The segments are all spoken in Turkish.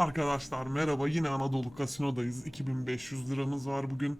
Arkadaşlar merhaba yine Anadolu Kasino'dayız. 2500 liramız var bugün.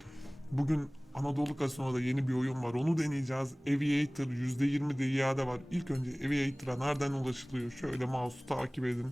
Bugün Anadolu Kasino'da yeni bir oyun var onu deneyeceğiz. Aviator %20 de iade var. İlk önce Aviator'a nereden ulaşılıyor? Şöyle mouse'u takip edin.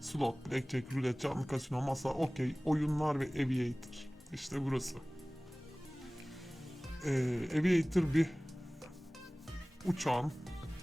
Slot, blackjack, rulet, canlı kasino, masa, okey, oyunlar ve Aviator. İşte burası. Ee, Aviator bir uçağın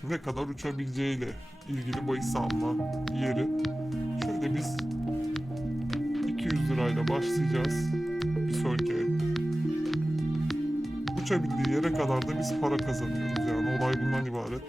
ne kadar uçabileceğiyle ilgili bahis alma yeri. Şöyle biz 200 lirayla başlayacağız. Bir sonraki. Uçabildiği yere kadar da biz para kazanıyoruz. Yani olay bundan ibaret.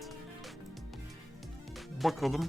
Bakalım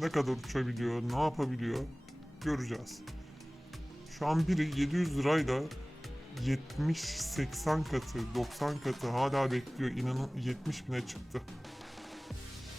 ne kadar uçabiliyor, ne yapabiliyor göreceğiz. Şu an biri 700 lirayla 70-80 katı, 90 katı hala bekliyor. İnanın 70 bine çıktı.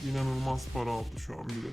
İnanılmaz para aldı şu an biri.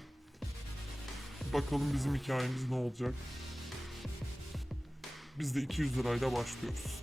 Bakalım bizim hikayemiz ne olacak. Biz de 200 lirayla başlıyoruz.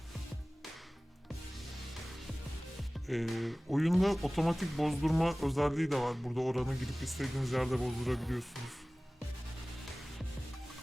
Ee, oyunda otomatik bozdurma özelliği de var. Burada oranı girip istediğiniz yerde bozdurabiliyorsunuz.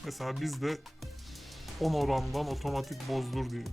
Mesela biz de 10 orandan otomatik bozdur diyelim.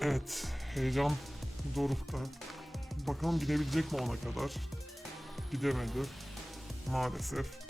Evet, heyecan dorukta. Bakalım gidebilecek mi ona kadar? Gidemedi. Maalesef.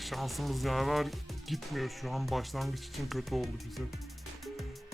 Şansımız yaver gitmiyor şu an. Başlangıç için kötü oldu bize.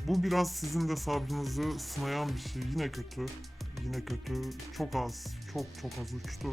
Bu biraz sizin de sabrınızı sınayan bir şey. Yine kötü. Yine kötü. Çok az. Çok çok az uçtu.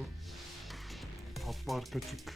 Tatlar kaçık.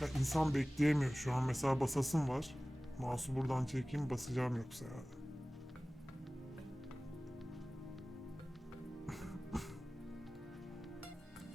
Ya insan bekleyemiyor şu an. Mesela basasım var. Mouse'u buradan çekeyim basacağım yoksa yani.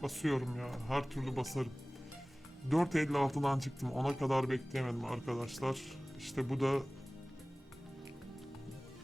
Basıyorum ya. Her türlü basarım. 4.56'dan çıktım. Ona kadar bekleyemedim arkadaşlar. İşte bu da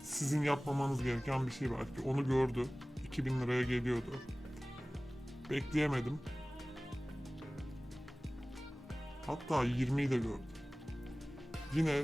sizin yapmamanız gereken bir şey belki. Onu gördü. 2000 liraya geliyordu. Bekleyemedim. Hatta 20'yi de gördüm. Yine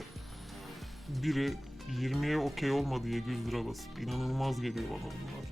biri 20'ye okey olmadı 700 lira basıp. İnanılmaz geliyor bana bunlar.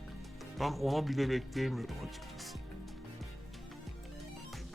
Ben ona bile bekleyemiyorum açıkçası.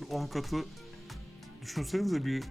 Çünkü 10 katı düşünsenize bir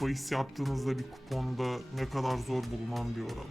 bahis yaptığınızda bir kuponda ne kadar zor bulunan bir oran.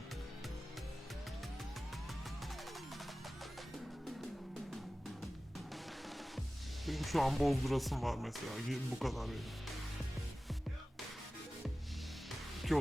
Benim şu an bozdurasım var mesela. Bu kadar benim.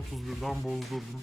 2.31'den bozdurdum.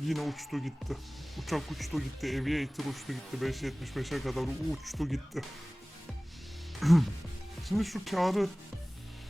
Yine uçtu gitti. Uçak uçtu gitti. Aviator uçtu gitti. 5.75'e kadar uçtu gitti. Şimdi şu karı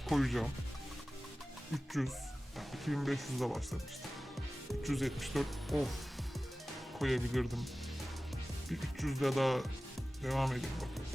koyacağım. 300. Yani 2500'de başlamıştım. 374. Of. Koyabilirdim. Bir 300'de daha devam edeyim bakalım.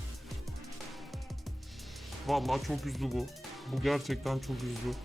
Vallahi çok üzdü bu. Bu gerçekten çok üzdü.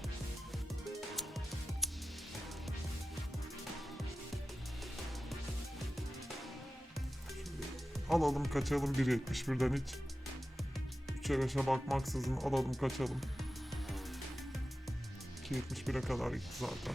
Alalım kaçalım 1.71'den hiç. 3'e 5'e bakmaksızın alalım kaçalım. 2.71'e kadar gitti zaten.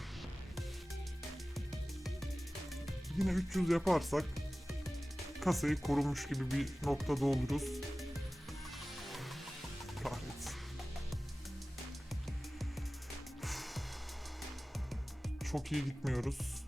Yine 300 yaparsak kasayı korumuş gibi bir noktada oluruz. Kahretsin. Çok iyi gitmiyoruz.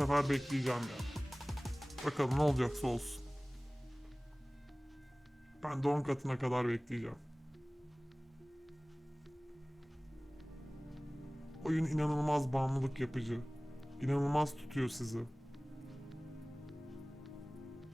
Sefer bekleyeceğim ya. Bakalım ne olacaksa olsun. Ben de 10 katına kadar bekleyeceğim. Oyun inanılmaz bağımlılık yapıcı. İnanılmaz tutuyor sizi.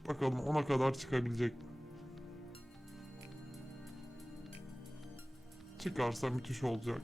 Bakalım ona kadar çıkabilecek mi? Çıkarsa müthiş olacak.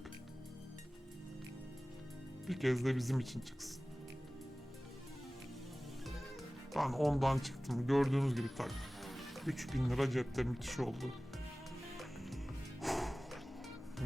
Bir kez de bizim için çıksın. Tamam ondan çıktım. Gördüğünüz gibi tak. 3000 lira cepte müthiş oldu.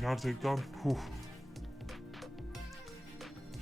Gerçekten huh.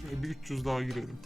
Şöyle bir 300 daha girelim.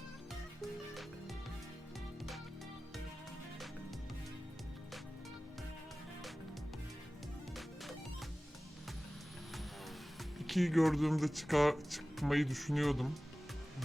İkiyi gördüğümde çıkar, çıkmayı düşünüyordum.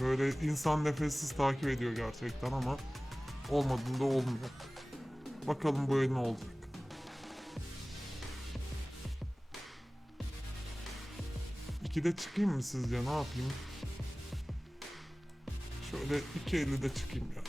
Böyle insan nefessiz takip ediyor gerçekten ama olmadığında olmuyor. Bakalım bu el ne olacak. İkide çıkayım mı sizce ne yapayım? Şöyle 2.50'de çıkayım ya.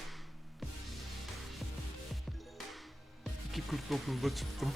2.49'da çıktım.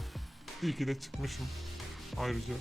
İyi ki de çıkmışım. Ayrıca.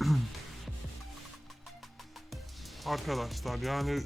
Arkadaşlar yani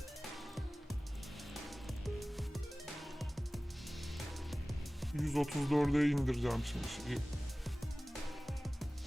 ...134'e indireceğim şimdi.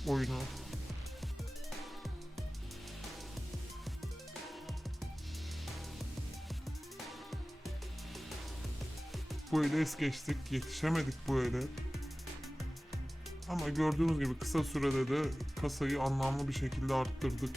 Oyunu. Bu ele es geçtik. Yetişemedik bu ele. Ama gördüğünüz gibi kısa sürede de kasayı anlamlı bir şekilde arttırdık.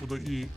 Bu da iyi.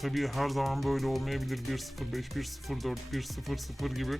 Tabii her zaman böyle olmayabilir. 1.05, 1.04, 1.00 gibi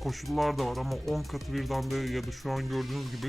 koşullar da var ama 10 katı birden de ya da şu an gördüğünüz gibi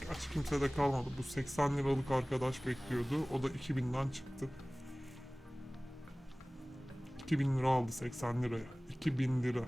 gerçi kimse de kalmadı. Bu 80 liralık arkadaş bekliyordu. O da 2000'den çıktı. 2000 lira aldı 80 liraya. 2000 lira.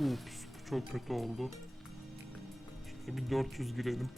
Ups, çok kötü oldu. Şöyle bir 400 girelim.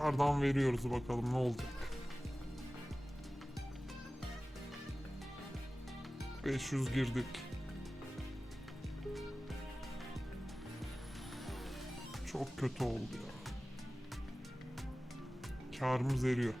Kardan veriyoruz bakalım ne olacak. 500 girdik. Çok kötü oldu ya. Karımız eriyor.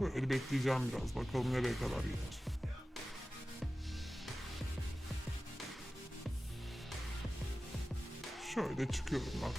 Böyle bekleyeceğim biraz. Bakalım nereye kadar gider. Şöyle çıkıyorum bak.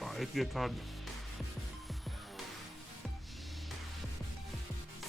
Gayet yeterli.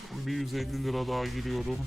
Son bir 150 lira daha giriyorum.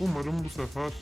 Umarım bu sefer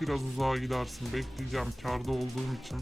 biraz uzağa gidersin. Bekleyeceğim karda olduğum için.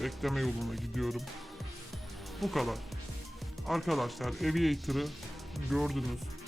Bekleme yoluna gidiyorum. Bu kadar. Arkadaşlar Aviator'ı gördünüz.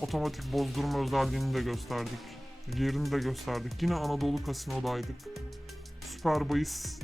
Otomatik bozdurma özelliğini de gösterdik. Yerini de gösterdik. Yine Anadolu Kasino'daydık. Süper Bahis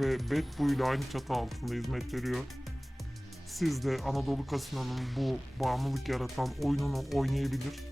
ve BetBu ile aynı çatı altında hizmet veriyor. Siz de Anadolu Kasino'nun bu bağımlılık yaratan oyununu oynayabilir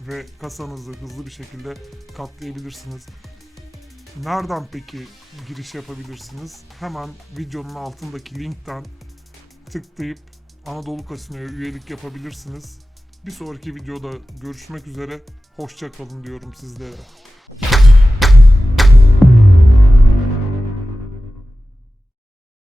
ve kasanızı hızlı bir şekilde katlayabilirsiniz. Nereden peki giriş yapabilirsiniz? Hemen videonun altındaki linkten tıklayıp Anadolu Kasino'ya üyelik yapabilirsiniz. Bir sonraki videoda görüşmek üzere. Hoşça kalın diyorum sizlere.